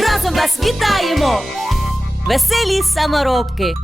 разом вас вітаємо, веселі саморобки.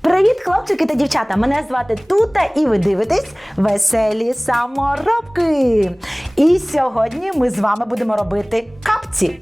Привіт, хлопчики та дівчата! Мене звати Тута, і ви дивитесь веселі саморобки. І сьогодні ми з вами будемо робити капці.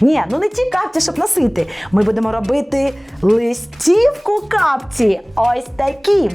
Ні, ну не ті капці, щоб носити. Ми будемо робити листівку капці. Ось такі.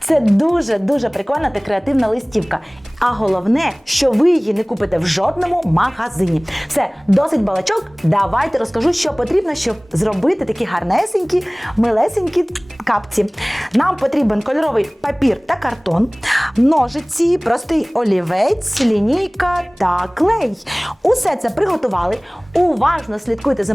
Це дуже-дуже прикольна та креативна листівка. А головне, що ви її не купите в жодному магазині. Все, досить балачок. Давайте розкажу, що потрібно, щоб зробити такі гарнесенькі, милесенькі капці. Нам потрібен кольоровий папір та картон, ножиці, простий олівець, лінійка та клей. Усе це приготували. Уважно слідкуйте за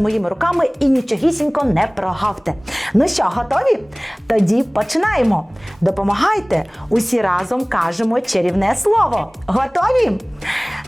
моїми руками і нічогісінько не прогавте. Ну що, готові? Тоді починаємо. Допомагайте. Усі разом кажемо чарівне слово. Готові?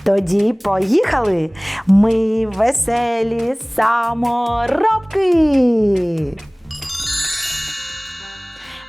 Тоді поїхали. Ми веселі саморобки.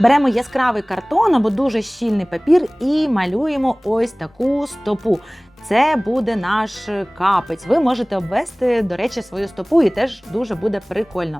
Беремо яскравий картон або дуже щільний папір і малюємо ось таку стопу. Це буде наш капець. Ви можете обвести, до речі, свою стопу, і теж дуже буде прикольно.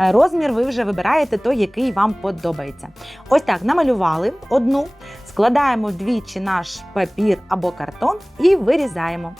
Е, Розмір ви вже вибираєте той, який вам подобається. Ось так намалювали одну, складаємо вдвічі наш папір або картон і вирізаємо.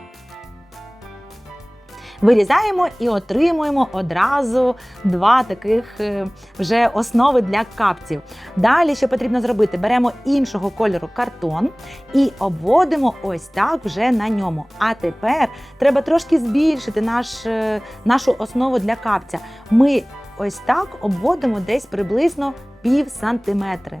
Вирізаємо і отримуємо одразу два таких е, вже основи для капців. Далі, що потрібно зробити, беремо іншого кольору картон і обводимо ось так вже на ньому. А тепер треба трошки збільшити наш, е, нашу основу для капця. Ми ось так обводимо десь приблизно пів сантиметри.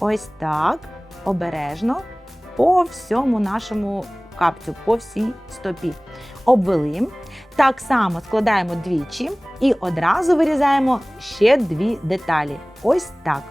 Ось так, обережно, по всьому нашому капцю, по всій стопі. Обвели. Так само складаємо двічі і одразу вирізаємо ще дві деталі. Ось так.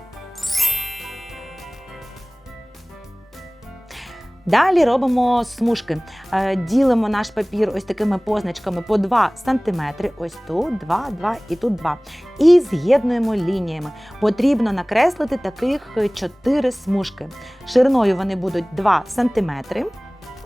Далі робимо смужки. Е, Ділимо наш папір ось такими позначками по 2 см. Ось тут 2, 2 і тут 2. І з'єднуємо лініями. Потрібно накреслити таких 4 смужки. Шириною вони будуть 2 см.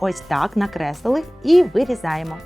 Ось так накреслили і вирізаємо.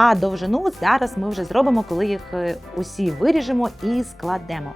А довжину зараз ми вже зробимо, коли їх е, усі виріжемо і складемо.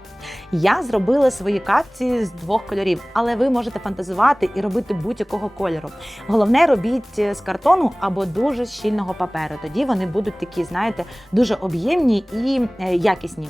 Я зробила свої капці з двох кольорів, але ви можете фантазувати і робити будь-якого кольору. Головне, робіть е, з картону або дуже щільного паперу. Тоді вони будуть такі, знаєте, дуже об'ємні і е, якісні.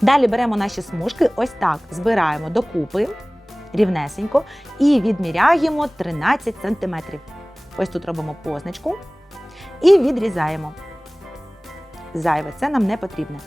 Далі беремо наші смужки, ось так збираємо докупи рівнесенько і відміряємо 13 см. Ось тут робимо позначку і відрізаємо. Зайве, це нам не потрібне.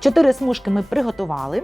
Чотири смужки ми приготували.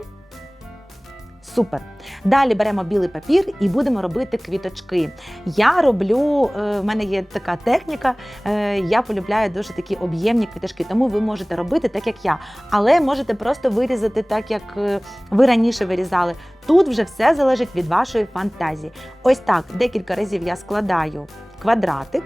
Супер. Далі беремо білий папір і будемо робити квіточки. Я роблю, е, в мене є така техніка, е, я полюбляю дуже такі об'ємні квіточки, тому ви можете робити так, як я. Але можете просто вирізати так, як е, ви раніше вирізали. Тут вже все залежить від вашої фантазії. Ось так, декілька разів я складаю квадратик.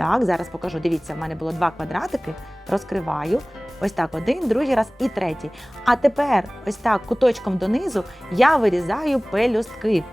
Так, зараз покажу. Дивіться, в мене було два квадратики. Розкриваю. Ось так, один, другий раз і третій. А тепер, ось так, куточком донизу я вирізаю пелюстки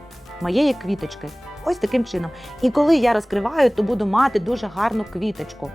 моєї квіточки. Ось таким чином. І коли я розкриваю, то буду мати дуже гарну квіточку.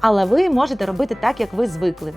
Але ви можете робити так, як ви звикли.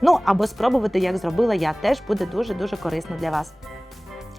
Ну, або спробувати, як зробила я, теж буде дуже-дуже корисно для вас.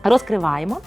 Розкриваємо,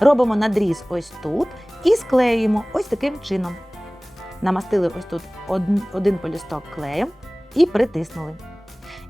робимо надріз ось тут і склеюємо ось таким чином. Намастили ось тут один, полюсток клеєм і притиснули.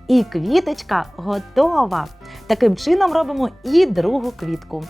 І квіточка готова. Таким чином робимо і другу квітку.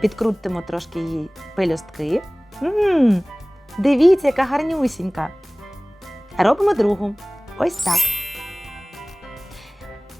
Підкрутимо трошки її пелюстки. Ммм, дивіться, яка гарнюсінька. Робимо другу. Ось так.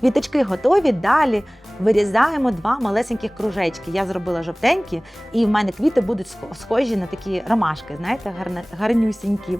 Квіточки готові. Далі вирізаємо два малесеньких кружечки. Я зробила жовтенькі, і в мене квіти будуть схожі на такі ромашки, знаєте, гарнюсінькі.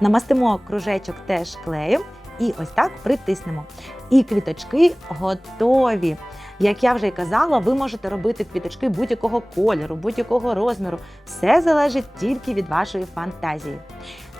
Намастимо кружечок теж клеєм і ось так притиснемо. І квіточки готові. Як я вже й казала, ви можете робити квіточки будь-якого кольору, будь-якого розміру. Все залежить тільки від вашої фантазії.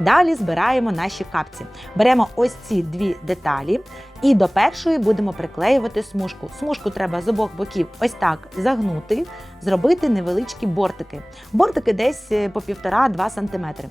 Далі збираємо наші капці. Беремо ось ці дві деталі і до першої будемо приклеювати смужку. Смужку треба з обох боків ось так загнути, зробити невеличкі бортики. Бортики десь е, по 1,5-2 см.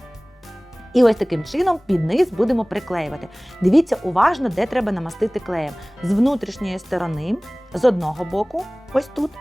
І ось таким чином під низ будемо приклеювати. Дивіться уважно, де треба намастити клеєм. З внутрішньої сторони, з одного боку, ось тут,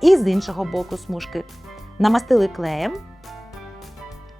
і з іншого боку смужки. Намастили клеєм.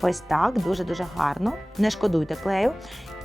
Ось так, дуже-дуже гарно. Не шкодуйте клею.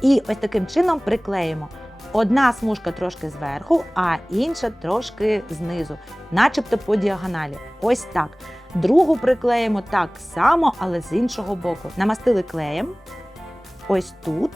І ось таким чином приклеїмо. Одна смужка трошки зверху, а інша трошки знизу, начебто по діагоналі. Ось так. Другу приклеїмо так само, але з іншого боку. Намастили клеєм ось тут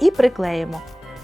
і приклеїмо.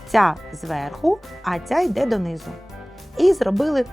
Ця зверху, а ця йде донизу. І зробили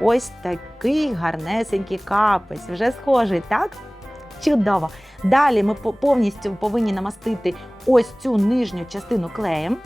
ось такий гарнесенький капець. Вже схожий, так? Чудово! Далі ми повністю повинні намастити ось цю нижню частину клеєм.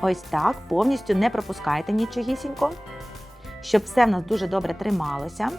Ось так, повністю не пропускайте нічогісінько, щоб все в нас дуже добре трималося.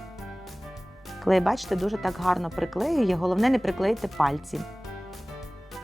Клей, бачите, дуже так гарно приклеює. Головне, не приклеїти пальці.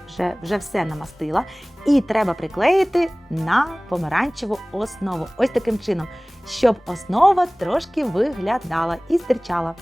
Вже, вже все намастила. І треба приклеїти на помаранчеву основу. Ось таким чином, щоб основа трошки виглядала і стирчала.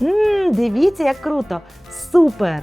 Мм, дивіться, як круто! Супер!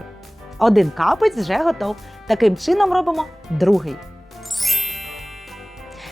Один капець вже готов. Таким чином робимо другий.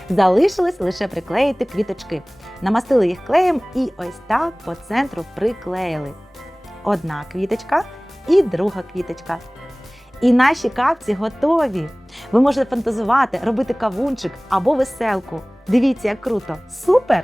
Залишилось лише приклеїти квіточки. Намастили їх клеєм і ось так по центру приклеїли. Одна квіточка і друга квіточка. І наші капці готові. Ви можете фантазувати, робити кавунчик або веселку. Дивіться, як круто! Супер!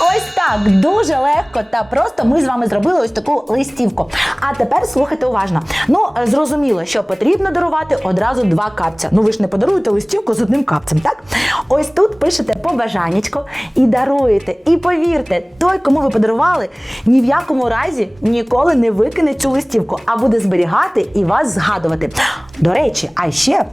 Ось так дуже легко та просто ми з вами зробили ось таку листівку. А тепер слухайте уважно. Ну е, зрозуміло, що потрібно дарувати одразу два капця. Ну ви ж не подаруєте листівку з одним капцем, так? Ось тут пишете побажанечко і даруєте. І повірте, той, кому ви подарували, ні в якому разі ніколи не викине цю листівку, а буде зберігати і вас згадувати. До речі, а ще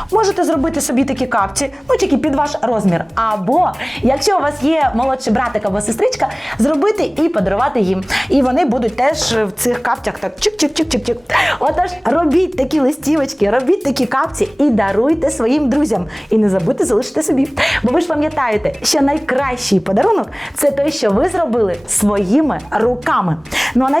можете зробити собі такі капці, ну тільки під ваш розмір. Або якщо у вас є молодший братик або сестричка, зробити і подарувати їм. І вони будуть теж в цих капцях так чик-чик-чик-чик-чик. Отож, робіть такі листівочки, робіть такі капці і даруйте своїм друзям. І не забудьте залишити собі. Бо ви ж пам'ятаєте, що найкращий подарунок це той, що ви зробили своїми руками. Ну а на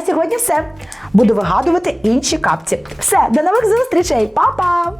сьогодні все. Буду вигадувати інші капці. Все, до нових зустрічей, Па-па!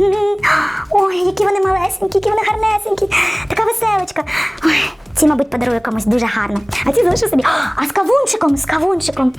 Ой, які вони малесенькі, які вони гарнесенькі. Така веселочка. Ой, ці, мабуть, подарую комусь дуже гарно. А ці залишу собі. А з кавунчиком, з кавунчиком.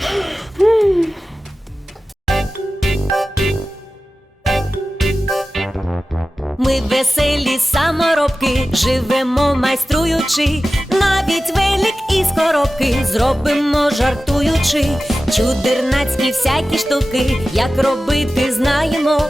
Ми веселі саморобки, живемо майструючи, навіть велик із коробки зробимо жартуючи, чудернацькі всякі штуки, як робити знаємо,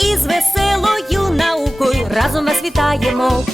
і з веселою наукою разом вас вітаємо,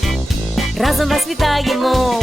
разом вас вітаємо,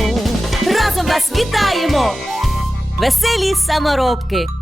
разом вас вітаємо, веселі саморобки.